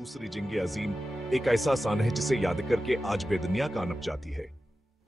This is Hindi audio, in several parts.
दूसरी जंग अजीम एक ऐसा सान है जिसे याद करके आज बेदुनिया कानप जाती है।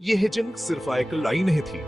यह जंग सिर्फ़ एक लड़ाई नहीं थी,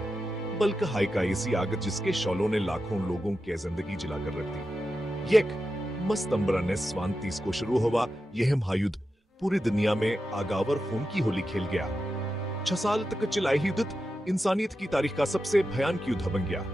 बल्कि हाई का ऐसी आग जिसके शौलों ने लाखों लोगों की ज़िंदगी जलाकर रख दी। यक मस्तंबरा ने स्वान तीस को शुरू हुआ, यह महायुद्ध पूरी दुनिया में आगावर खून की होली खेल गया। छह साल तक चलाए ही युद्ध इंसानियत की तारीख का सबसे भयानक युद्ध बन गया।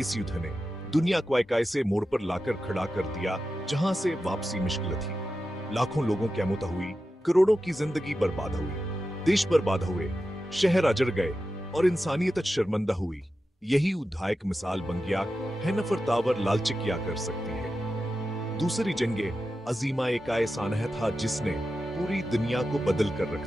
इस युद्ध ने दुनिया को एक ऐसे मोड़ पर लाकर खड़ा कर दिया, जहाँ से वापसी मुश्किल थी। लाखों लोगं की अमुता हुई, करोड़ों की ज़िंदगी बर्बाद हुई, देश बर्बाद हुए, शहर अजर गए और इंसानियत शर्मंदा हुई। यही उद्धायक मिसाल बन गया है नफर तावर लालच किया कर सकती है। दूसरी जंगे, अजीमा एक ऐसा था जिसने पूरी दुनिया को बदल कर रख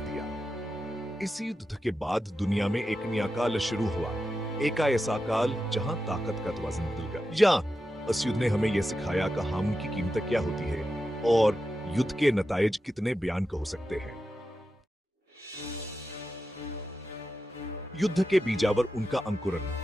दिया। इस युद्ध के बाद दुनिया में एक नया काल शुरू हुआ। एक ऐसा काल जहाँ ताकत का तवाजन बदल गया। या इस युद्ध ने हमें यह सिखाया कि हम की कीमत क्या होती है और युद्ध के नतायज कितने बयान हो सकते हैं। युद्ध के बीजावर उनका अंकुरन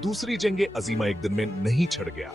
दूसरी जंगे अजीमा एक दिन में नहीं छड़ गया।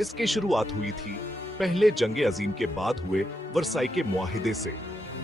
इसकी शुरुआत हुई थी, पहले जंगे अजीम के बाद हुए वर्साई के मुआहिदे से।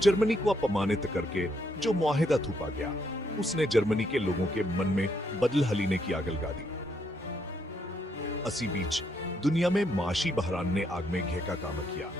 जर्मनी को अपमानित करके जो मुआहिदा थूपा गया। उसने जर्मनी के लोगों के मन में बदल हलीने की आग लगा दी। असी बीच दुनिया में माशी बहरान ने आग में घे का काम किया।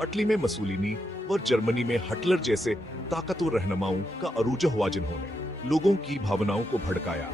अटली में मसूलिनी और जर्मनी में हटलर जैसे ताकतवर रहनुमाओं का अरूज हुआ जिन्होंने लोगों की भावनाओं को भड़काया।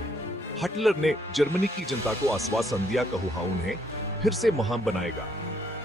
हटलर ने जर्मनी की जनता को आश्वासन दिया कहुआ उन्हें फिर से महान बनाएगा।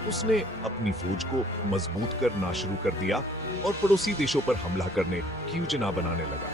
उसने अपनी फौज को मज़बूत करना शुरू कर दिया और पड़ोसी देशों पर हमला करने की योजना बनाने लगा।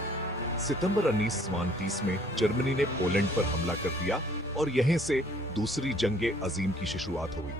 सितंबर उन्नीस सौ में जर्मनी ने पोलैंड पर हमला कर दिया और यहीं से दूसरी जंगे अजीम की शुरुआत हुई।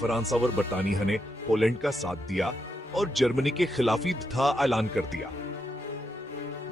फ्रांस और बरतानिया ने पोलैंड का साथ दिया और जर्मनी के खिलाफी था ऐलान कर दिया।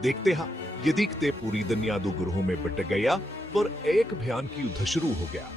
देखते हा यदि पूरी दुनिया दो ग्रोहों में बट गया और एक भयान की युद्ध शुरू हो गया।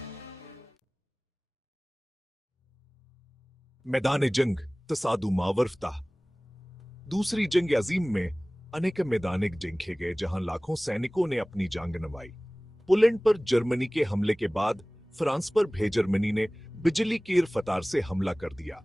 मैदान जंग, तसादु मावर्फता। दूसरी जंग अजीम में अनेक मैदानिक जंग खे गए, जहाँ लाखों सैनिकों ने अपनी जांग नवाई। पोलैंड पर जर्मनी के हमले के बाद फ्रांस पर भे जर्मनी ने बिजली की फतार से हमला कर दिया।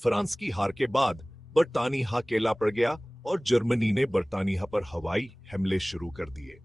फ्रांस की हार के बाद बरतानिया केला पड़ गया और जर्मनी ने बरतानिया पर हवाई हमले शुरू कर दिए।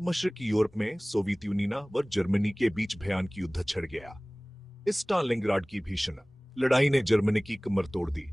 मशरकी यूरोप में सोवियत यूनियन व जर्मनी के बीच भयानक युद्ध छिड़ गया। स्टालिंगराड की भीषण लड़ाई ने जर्मनी की कमर तोड़ दी।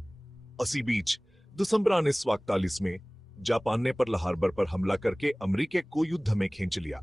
असी बीच दिसंबर उन्नीस सौ इकतालीस में जापान ने परल हार्बर पर हमला करके अमरीके को युद्ध में खींच लिया।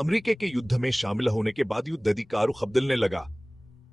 अमरीके के युद्ध में शामिल होने के बाद युद्ध अधिकार खबदलने लगा।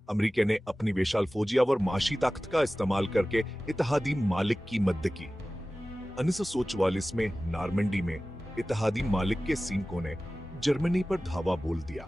अमरीके ने अपनी विशाल फौजिया और माशी ताकत का इस्तेमाल करके इतिहादी मालिक की मदद की। उन्नीस में नारमंडी में इतिहादी मालिक के सींकों ने जर्मनी पर धावा बोल दिया।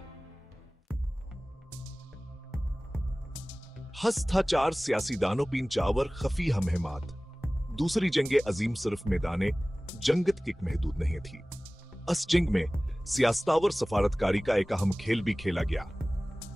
हस था चार सियासी दानों पीन चावर खफी हमहमात दूसरी जंग अजीम सिर्फ़ मैदाने, जंगत किक महदूद नहीं थी। अस जंग में सियासतावर सफारतकारी का एक अहम खेल भी खेला गया।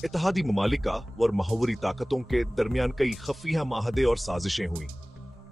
इतिहादी ममालिका और महावरी ताकतों के दरमियान कई खफिया माहदे और साजिशें हुई।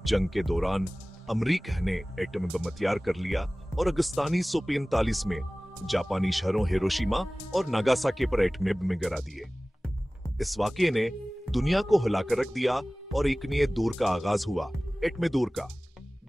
जंग के दौरान अमरीका ने एटम बम तैयार कर लिया और अगस्तानी सौ पैंतालीस में जापानी शहरों हिरोशिमा और नागासाकी पर एटम बम गिरा दिए। इस वाक्य ने दुनिया को हिलाकर रख दिया और एक नए दौर का आगाज़ हुआ। एटमे दौर का।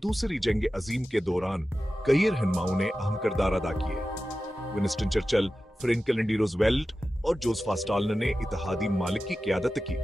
दूसरी जंग अजीम के दौरान कई रहनुमाओं ने अहम किरदार अदा किए। Winston Churchill, Franklin D Roosevelt और जोसफा स्टालिन ने इतिहादी मालिक की क्यादत की।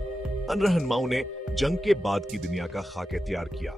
अन रहनुमाओं ने जंग के बाद की दुनिया का खाक तैयार किया।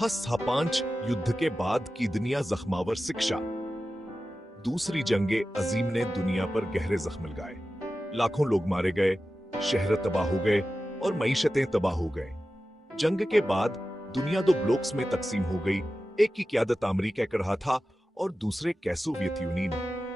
हस पाँच युद्ध के बाद की दुनिया जख्मावर शिक्षा। दूसरी जंगे अजीम ने दुनिया पर गहरे जख्म लगाए। लाखों लोग मारे गए। शहर तबाह हो गए और मीशतें तबाह हो गए। जंग के बाद दुनिया दो ब्लॉक्स में तकसीम हो गई। एक की क्यादत अमरीका कर रहा था और दूसरे कैसोवियत यूनियन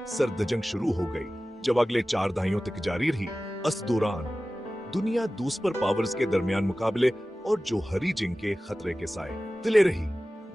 सर्द जंग शुरू हो गई, जब अगले चार दहाइयों तक जारी रही अस दौरान। दुनिया दूस पर पावर्स के दरमियान मुकाबले और जो हरी जंग के खतरे के साए। तिले रही,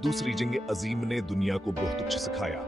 दूसरी जंग अजीम ने दुनिया को बहुत कुछ सिखाया।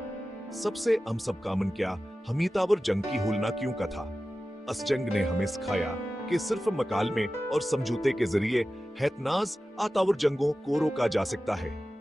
सबसे हम सब कामन क्या हमीतावर जंग की होलना क्यों का था? अस जंग ने हमें सिखाया कि सिर्फ़ मकालमे और समझौते के ज़रिए हैतनाज आतावर जंगों को रोका जा सकता है।